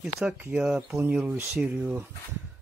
Итак, я планирую серию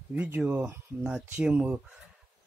видео на тему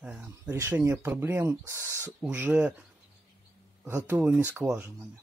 э, решения проблем с уже готовыми скважинами.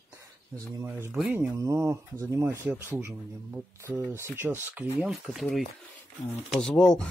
Я занимаюсь бурением, но занимаюсь и обслуживанием. Вот э, сейчас клиент, который э, позвал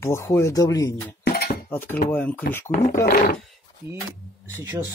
плохое давление. Открываем крышку люка и сейчас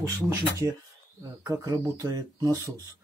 услышите, как работает насос.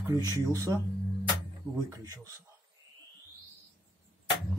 Включился выключился.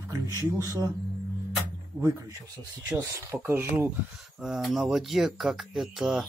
Включился, выключился. Сейчас покажу э, на воде, как это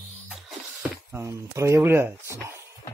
э, проявляется.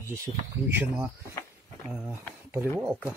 Здесь вот включена э, поливалка.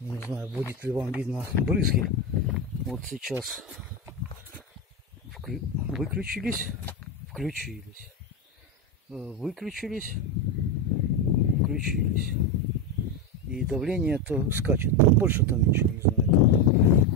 Не знаю, будет ли вам видно брызги. Вот сейчас выключились, включились. Э, выключились, включились и давление то скачет. То больше, то меньше, не знаю,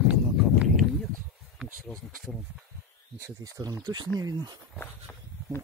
видно капли или нет. С разных сторон. И с этой стороны точно не видно. Ну,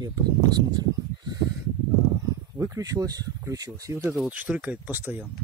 я потом посмотрю. А, выключилась, включилась. И вот это вот штрыкает постоянно.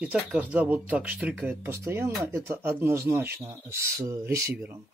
Итак, когда вот так штрикает постоянно, это однозначно с ресивером.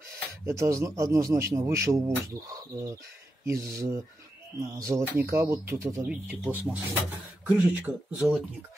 Это однозначно вышел воздух э, из золотника. Вот тут это, видите, пластмассовая крышечка, золотник.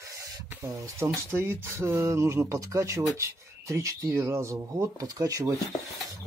А, там стоит, э, нужно подкачивать 3-4 раза в год, подкачивать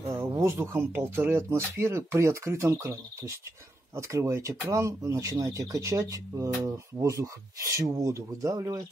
э, воздухом полторы атмосферы при открытом кране. То есть открываете кран, начинаете качать, э, воздух всю воду выдавливает,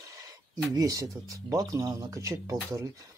и весь этот бак надо накачать полторы атмосферы.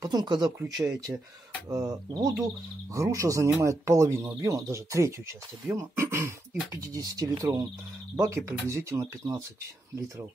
Потом, когда включаете э, воду, груша занимает половину объема, даже третью часть объема. И в 50-литровом баке приблизительно 15 литров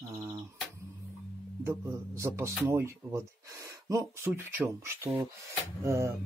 э, э, запасной воды. Но суть в чем, что э,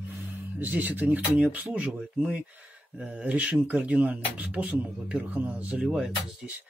здесь это никто не обслуживает. Мы э, решим кардинальным способом. Во-первых, она заливается здесь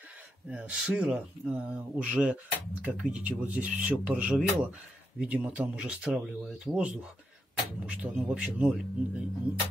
э, сыро, э, уже, как видите, вот здесь все поржавело. Видимо, там уже стравливает воздух, потому что оно вообще ноль.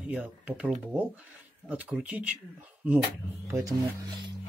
Я попробовал открутить ноль. Поэтому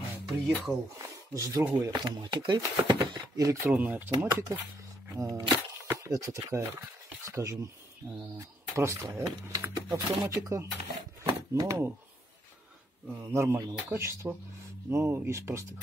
а, приехал с другой автоматикой. Электронная автоматика. А, это такая, скажем, а, простая автоматика, но нормального качества, но из простых.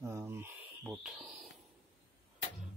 Вот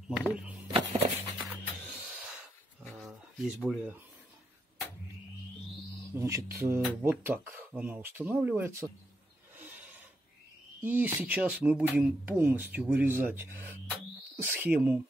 модель есть более... Значит, э, вот так она устанавливается. И сейчас мы будем полностью вырезать схему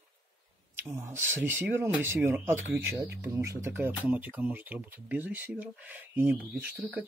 а, с ресивером. Ресивер отключать, потому что такая автоматика может работать без ресивера и не будет штрыкать.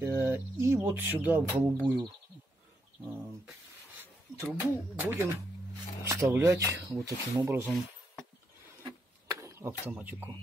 Э, и вот сюда в голубую трубу будем вставлять вот таким образом автоматику.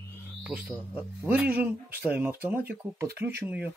Просто а, вырежем, ставим автоматику, подключим ее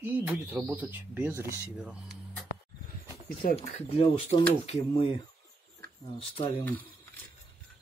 и будет работать без ресивера. Итак, для установки мы а, ставим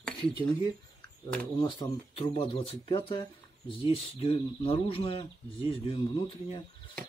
фитинги. Э, у нас там труба 25, здесь дюйм наружная, здесь дюйм внутренняя.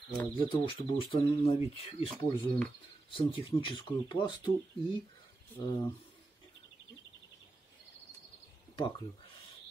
Э, для того, чтобы установить, используем сантехническую пасту и э, паклю.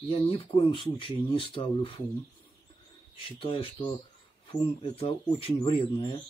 Я ни в коем случае не ставлю фум. Считаю, что фум это очень вредное э,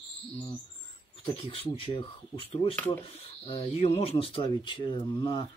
в таких случаях устройство. Э, Ее можно ставить э, на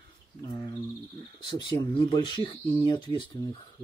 совсем небольших и неответственных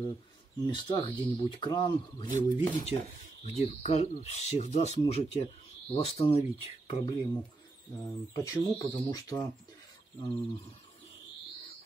местах, где-нибудь кран, где вы видите, где всегда сможете восстановить проблему. Почему? Потому что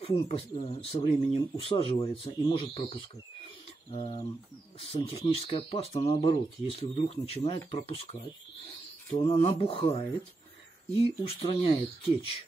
фум э, со временем усаживается и может пропускать. Эм, сантехническая паста наоборот, если вдруг начинает пропускать, то она набухает и устраняет течь,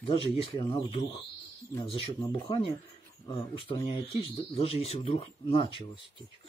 даже если она вдруг э, за счет набухания э, устраняет течь, даже если вдруг началась течь.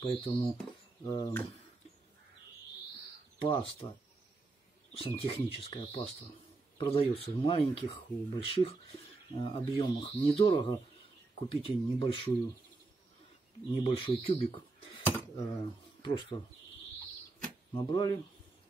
Поэтому э, паста, сантехническая паста, продается в маленьких, в больших объемах недорого. Купите небольшую, небольшой тюбик. Э, просто набрали,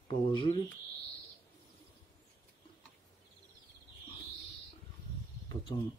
положили. потом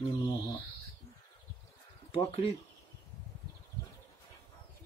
немного пакли.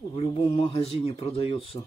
В любом магазине продается.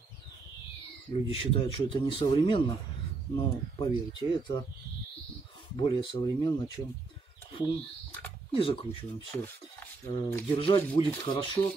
Люди считают, что это не современно, но поверьте, это более современно, чем фум. И закручиваем все. Э, держать будет хорошо.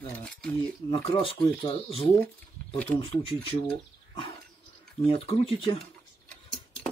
Э, и на краску это зло. Потом в случае чего не открутите,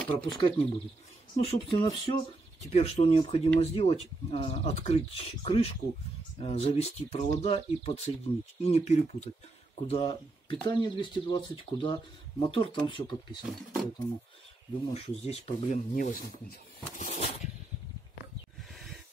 пропускать не будет. Ну, собственно, все. Теперь что необходимо сделать? Э, открыть крышку, завести провода и подсоединить. И не перепутать, куда питание 220, куда мотор, там все подписано. Поэтому думаю, что здесь проблем не возникнет.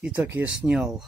Итак, я снял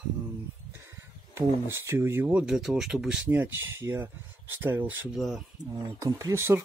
полностью его. Для того, чтобы снять, я вставил сюда э, компрессор, э,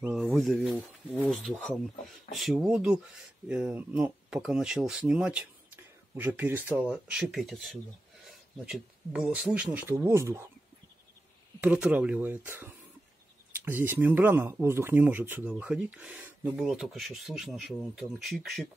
выдавил воздухом всю воду. Э, но пока начал снимать, уже перестало шипеть отсюда. Значит, было слышно, что воздух протравливает здесь мембрана, воздух не может сюда выходить. Но было только что слышно, что он там чик-чик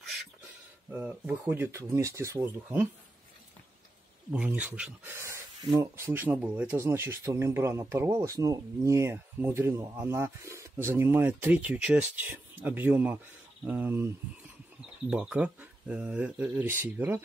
выходит вместе с воздухом уже не слышно. Но слышно было. Это значит, что мембрана порвалась, но не мудрено. Она занимает третью часть объема эм, бака, э, э, ресивера.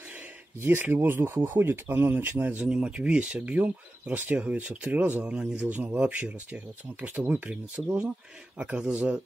Если воздух выходит, она начинает занимать весь объем, растягивается в три раза, она не должна вообще растягиваться, она просто выпрямиться должна, а когда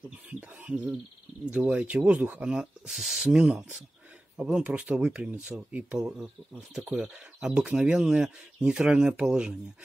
задуваете воздух, она сминаться а потом просто выпрямиться и такое обыкновенное нейтральное положение.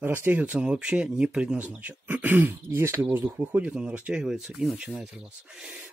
Растягиваться она вообще не предназначена. Если воздух выходит, она растягивается и начинает рваться.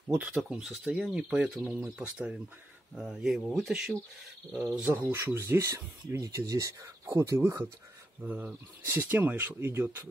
Вот в таком состоянии, поэтому мы поставим, я его вытащил, э, заглушу здесь. Видите, здесь вход и выход. Э, система идет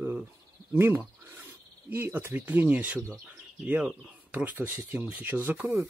мимо и ответвление сюда. Я просто систему сейчас закрою.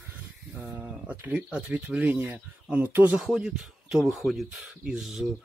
Э, ответвление, оно то заходит, то выходит из э,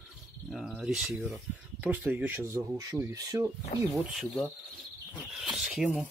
ресивера. Просто ее сейчас заглушу и все. И вот сюда схему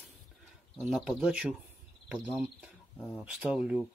на подачу подам, э, вставлю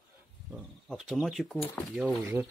автоматику. Я уже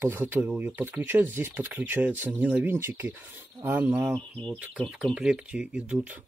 подготовил ее подключать. Здесь подключается не на винтики, а на вот в комплекте идут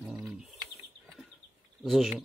эм, зажим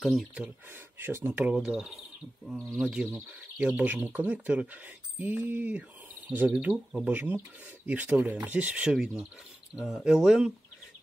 коннекторы. Сейчас на провода э, надену и обожму коннекторы. И заведу, обожму и вставляем. Здесь все видно. LN э,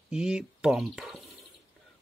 и памп.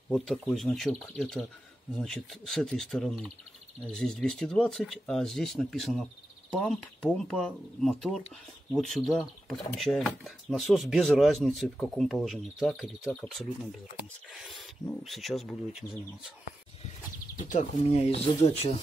Вот такой значок. Это значит с этой стороны здесь 220, а здесь написано памп, помпа, мотор. Вот сюда подключаем насос без разницы в каком положении. Так или так, абсолютно без разницы. Ну, сейчас буду этим заниматься. Итак, у меня есть задача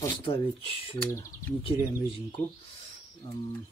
поставить, э, не теряем резинку. Эм,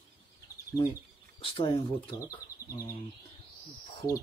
мы ставим вот так. Эм, вход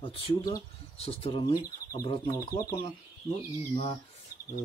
отсюда, со стороны обратного клапана. Ну и на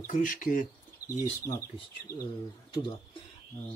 крышке есть надпись э, туда.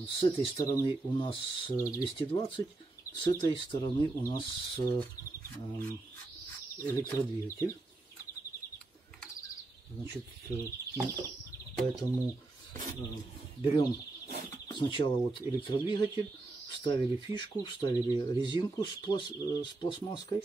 С этой стороны у нас 220, с этой стороны у нас эм, электродвигатель. Значит, э, поэтому э, берем сначала вот электродвигатель, вставили фишку, вставили резинку с, плас, э, с пластмасской,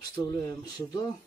вставляем сюда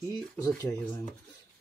и затягиваем.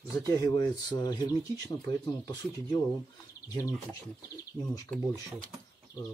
Затягивается герметично, поэтому по сути дела он герметичный. Немножко больше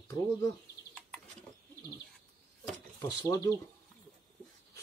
провода послабил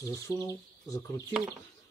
засунул, закрутил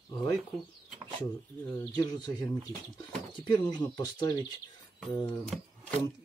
гайку, все, э, держится герметично. Теперь нужно поставить э,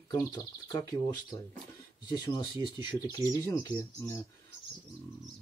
контакт. Как его ставить? Здесь у нас есть еще такие резинки, э,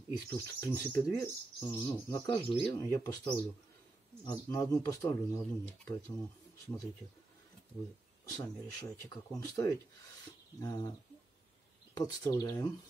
их тут в принципе две, ну, на каждую я поставлю, на одну поставлю, на одну нет, поэтому смотрите, вы сами решаете, как вам ставить. Подставляем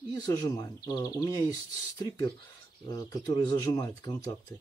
и зажимаем. Э, у меня есть стрипер, э, который зажимает контакты.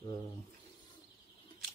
Э,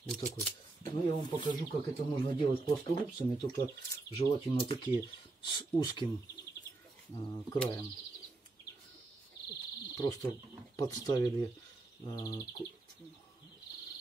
вот такой. Ну, я вам покажу, как это можно делать плоскогубцами, только желательно такие с узким краем. Просто подставили,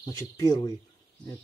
значит, первый,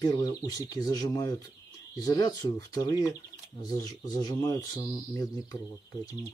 первые усики зажимают изоляцию, вторые зажимают сам медный провод. Поэтому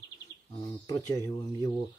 протягиваем его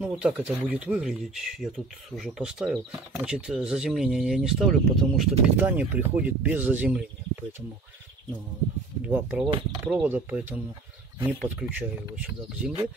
ну, вот так это будет выглядеть. Я тут уже поставил. Значит, э, заземление я не ставлю, потому что питание приходит без заземления. Поэтому ну, два провода, провода, поэтому не подключаю его сюда к земле.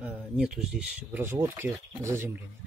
Э, нету здесь в разводке заземления.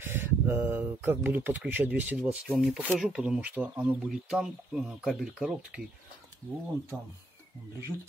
Э, как буду подключать 220 вам не покажу, потому что оно будет там. Кабель короткий. Вон там он лежит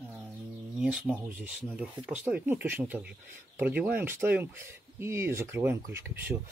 не смогу здесь наверху поставить. Ну, точно так же. Продеваем, ставим и закрываем крышкой. Все.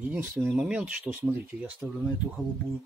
Единственный момент, что, смотрите, я ставлю на эту голубую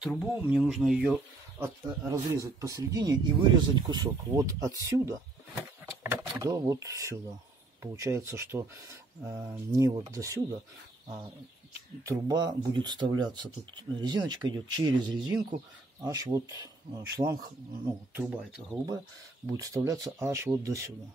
трубу, мне нужно ее от, разрезать посередине и вырезать кусок. Вот отсюда до вот сюда. Получается, что э, не вот до сюда, а труба будет вставляться, тут резиночка идет через резинку, аж вот э, шланг, ну, труба эта голубая, будет вставляться аж вот до сюда.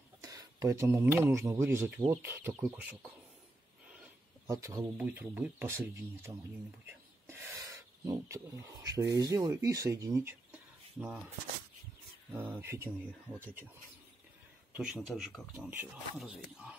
Поэтому мне нужно вырезать вот такой кусок от голубой трубы посередине там где-нибудь. Ну, что я и сделаю. И соединить на э, фитинги вот эти. Точно так же, как там все разведено.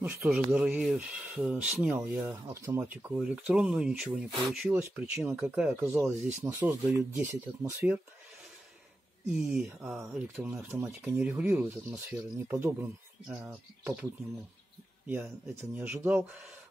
Ну что же, дорогие, э, снял я автоматику электронную, ничего не получилось. Причина какая? Оказалось, здесь насос дает 10 атмосфер и а, электронная автоматика не регулирует атмосферы, не подобран а, попутнему. Я это не ожидал.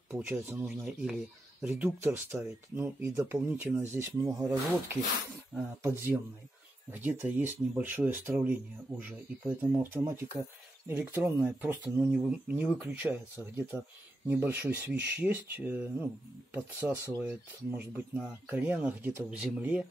Получается, нужно или редуктор ставить, ну и дополнительно здесь много разводки а, подземной. Где-то есть небольшое стравление уже, и поэтому автоматика электронная просто ну, не, вы, не выключается. Где-то небольшой свищ есть, э, ну, подсасывает, может быть, на коленах, где-то в земле.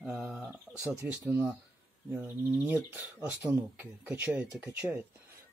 А, соответственно, Э, нет остановки. Качает и качает.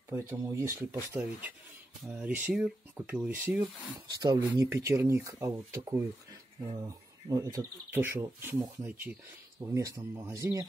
Поэтому если поставить э, ресивер, купил ресивер, ставлю не пятерник, а вот такую, э, ну, это то, что смог найти в местном магазине.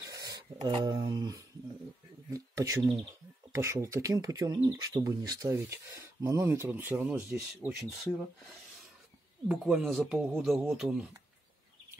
Эм, почему пошел таким путем? Ну, чтобы не ставить манометр, он все равно здесь очень сыро. Буквально за полгода-год он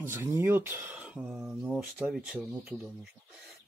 сгниет, но ставить все равно туда нужно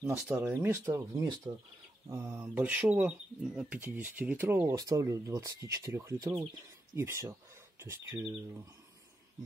на старое место. Вместо большого 50-литрового ставлю 24-литровый и все. То есть э,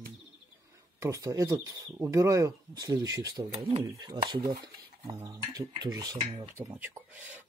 просто этот убираю, следующий вставляю. Ну, а сюда а, ту, ту же самую автоматику.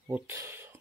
Вот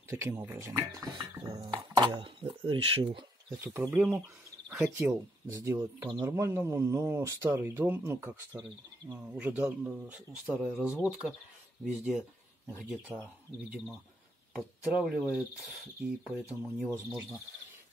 таким образом э, я решил эту проблему. Хотел сделать по-нормальному, но старый дом, ну как старый, а, уже да, э, старая разводка, везде где-то, видимо, подтравливает, и поэтому невозможно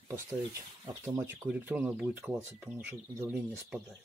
поставить автоматику электронную, будет клацать, потому что давление спадает.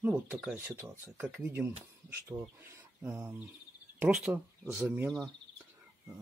Ну, вот такая ситуация. Как видим, что э, просто замена э,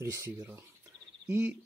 ресивера. И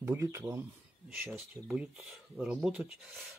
будет вам счастье. Будет работать.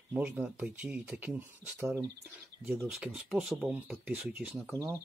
Можно пойти и таким старым дедовским способом. Подписывайтесь на канал.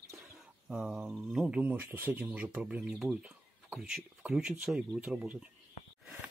Ну, думаю, что с этим уже проблем не будет. Включи, включится и будет работать.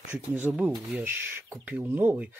Чуть не забыл, я ж купил новый.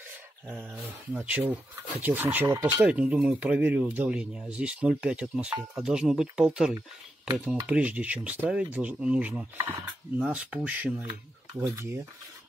Э, начал, хотел сначала поставить, но думаю, проверю давление. А здесь 0,5 атмосфер, а должно быть полторы. Поэтому прежде чем ставить, нужно на спущенной воде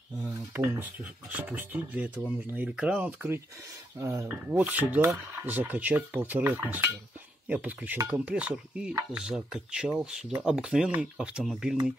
э, полностью спустить. Для этого нужно или кран открыть, э, вот сюда закачать полторы атмосферы. Я подключил компрессор и закачал сюда обыкновенный автомобильный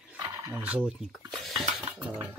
э, золотник. Э,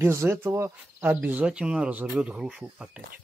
без этого обязательно разорвет грушу опять.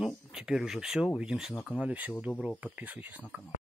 Ну, теперь уже все. Увидимся на канале. Всего доброго. Подписывайтесь на канал.